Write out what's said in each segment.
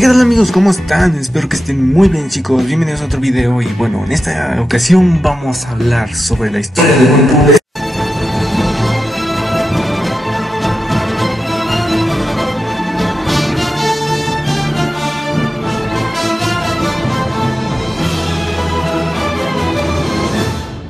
¿qué tal amigos? ¿Cómo están? Espero que estén muy bien chicos, bienvenidos a otro video y bueno, en esta ocasión vamos a hablar sobre la historia de Wenpul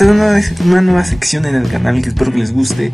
una, una nueva sección en el canal que espero que les guste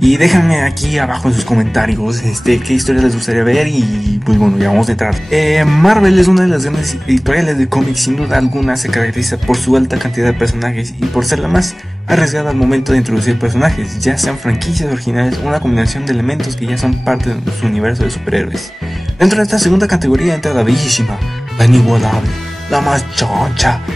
y déjenme aquí abajo en sus comentarios este, qué historia les gustaría ver y pues bueno, ya vamos a entrar. Eh, Marvel es una de las grandes editoriales de cómics, sin duda alguna se caracteriza por su alta cantidad de personajes y por ser la más arriesgada al momento de introducir personajes, ya sean franquicias originales o una combinación de elementos que ya son parte de su universo de superhéroes. Dentro de esta segunda categoría entra la bellísima, la inigualable, la más choncha,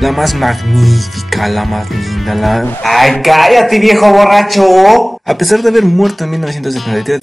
la más magnífica, la más linda, la... ¡Ay, cállate, viejo borracho! A pesar de haber muerto en 1973...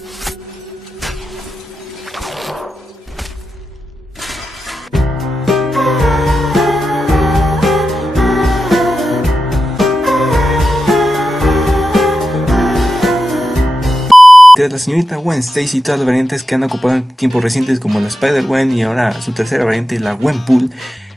la señorita Gwen Stacy y todas las variantes que han ocupado en tiempos recientes como la Spider-Gwen y ahora su tercera variante la Gwenpool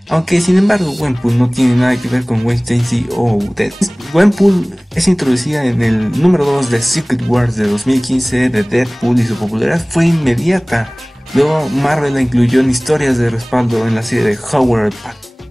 aunque sin embargo Gwenpool no tiene nada que ver con Gwen Stacy o Dead. Gwenpool es introducida en el número 2 de Secret Wars de 2015 de Deadpool y su popularidad fue inmediata. Luego Marvel la incluyó en historias de respaldo en la serie de Howard.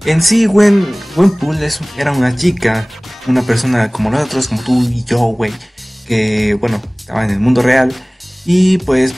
En sí, Gwen, Gwenpool era una chica, una persona como nosotros, como tú y yo, güey, que, bueno, estaba en el mundo real y pues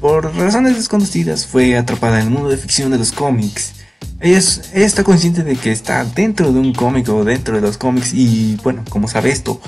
por razones desconocidas fue atrapada en el mundo de ficción de los cómics. Ella, está consciente de que está dentro de un cómic o dentro de los cómics y bueno, como sabe esto,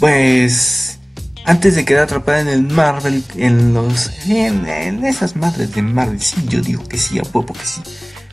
pues antes de quedar atrapada en el Marvel, en los en, esas madres de Marvel, sí, yo digo que sí, a poco que sí.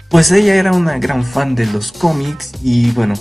Pues ella era una gran fan de los cómics y bueno,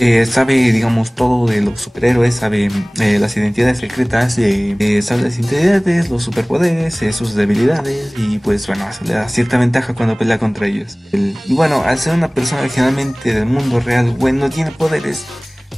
eh, sabe, digamos, todo de los superhéroes, sabe eh, las identidades secretas, eh, sabe las identidades, los superpoderes, sus debilidades y pues bueno, le da cierta ventaja cuando pelea contra ellos. y bueno, al ser una persona originalmente del mundo real, bueno, no tiene poderes,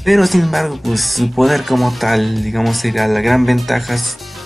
pero sin embargo, pues su poder como tal, digamos, sería la gran ventaja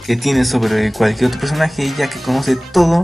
que tiene sobre cualquier otro personaje, ya que conoce todo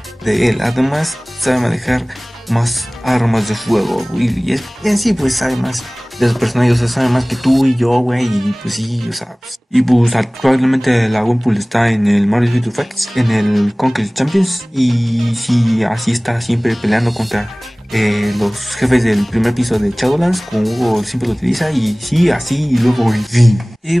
de él. Además, sabe manejar más armas de fuego y, en sí, pues más de los personajes, o sea, sabe más que tú y yo, güey, y pues sí, o sea, pues, y pues actualmente la Wimpool está en el Marvel Future Facts, en el Conquest Champions, y sí, así está siempre peleando contra eh, los jefes del primer piso de Shadowlands, como Hugo siempre lo utiliza, y sí, así, y luego, y sí. Y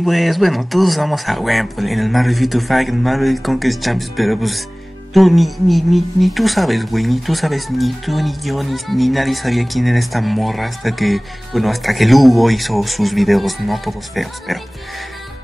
pues bueno, todos vamos a Wimpool en el Marvel Future Fight, en Marvel Conquest Champions, pero pues Tú, ni, ni, ni, ni tú sabes, güey, ni tú sabes, ni tú, ni yo, ni, ni nadie sabía quién era esta morra hasta que, bueno, hasta que Lugo hizo sus videos, no todos feos, pero,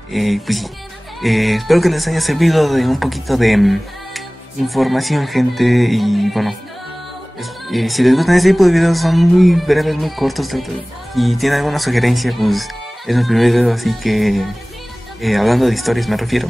eh, pues sí. Eh, espero que les haya servido de un poquito de mm, información, gente, y bueno, eh, si les gustan este tipo de videos, son muy breves, muy cortos, y tienen alguna sugerencia, pues es mi primer video, así que, hablando de historias me refiero.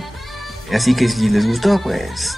Así que si les gustó, pues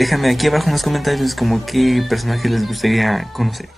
Déjame aquí abajo en los comentarios como qué personaje les gustaría conocer.